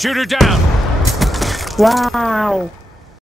Shoot her down! Wow.